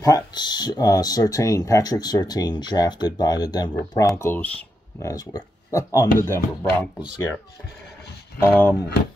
Pat uh, Surtain, Patrick Surtain, drafted by the Denver Broncos, as we're on the Denver Broncos here. Um,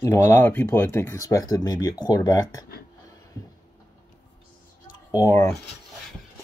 you know, a lot of people I think expected maybe a quarterback, or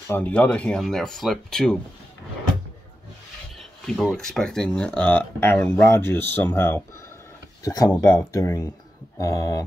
on the other hand, they're flipped too. People were expecting uh, Aaron Rodgers somehow to come about during. Uh,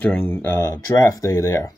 during uh, draft day there.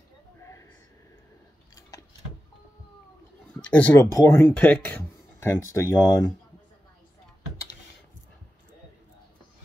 Is it a boring pick? Hence the yawn.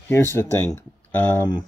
Here's the thing. Um,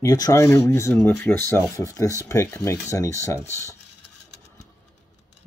you're trying to reason with yourself if this pick makes any sense.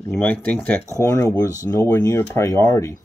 You might think that corner was nowhere near priority.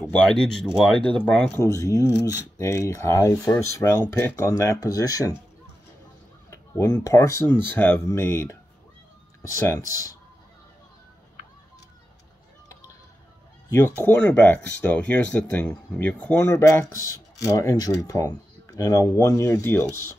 Why did you, why did the Broncos use a high first round pick on that position? Wouldn't Parsons have made sense? Your cornerbacks, though, here's the thing. Your cornerbacks are injury prone and on one year deals.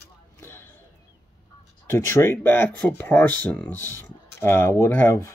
To trade back for Parsons uh, would have,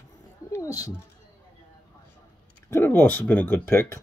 listen, could have also been a good pick.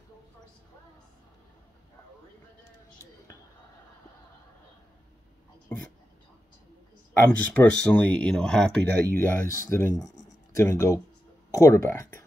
I'm just personally, you know, happy that you guys didn't didn't go quarterback.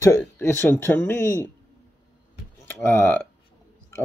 To it's to me, uh,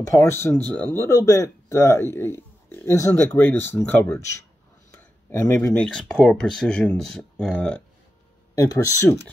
Parsons a little bit uh, isn't the greatest in coverage, and maybe makes poor precisions uh, in pursuit.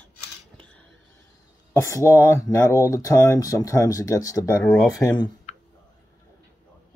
A flaw, not all the time. Sometimes it gets the better of him.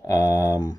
Um,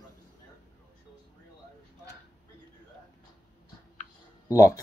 look.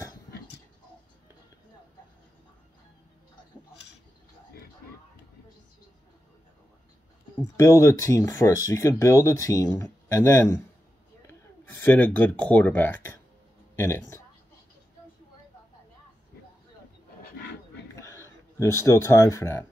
Build a team first. You could build a team and then fit a good quarterback in it. There's still time for that.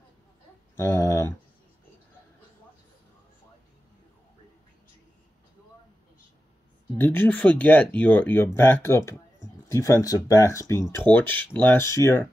Um, did you forget your your backup defensive backs being torched last year.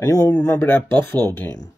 Anyone remember that Buffalo game?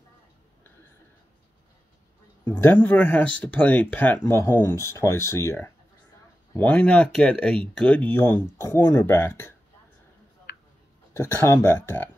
Denver has to play Pat Mahomes twice a year. Why not get a good young cornerback to combat that?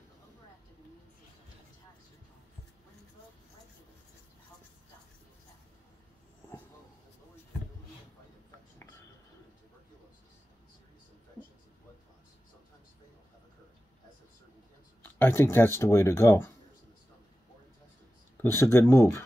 I think that's the way to go. Is a good move.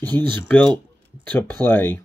He's built to play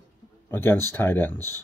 against tight ends.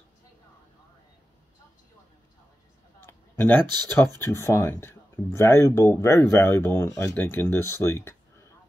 And that's tough to find. Valuable, very valuable, I think, in this league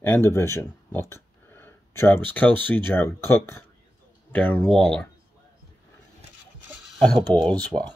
and division. Look, Travis Kelce, Jared Cook, Darren Waller. I hope all is well.